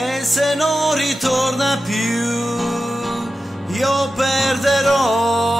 e se non ritorna più io perderò,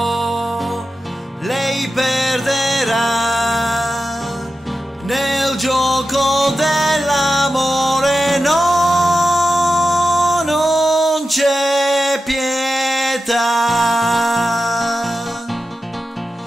lei perderà nel gioco dell'amore no, non c'è pietà.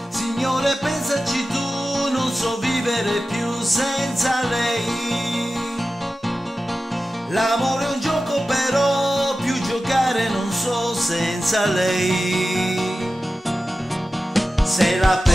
Signore pensaci tu, non so vivere più senza lei. L'amore soleil. C'est la.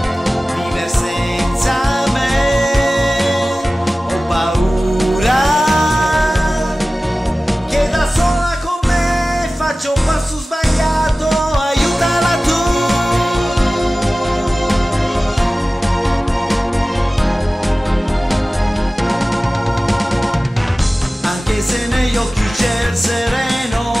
se negli occhi c'è il sereno.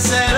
said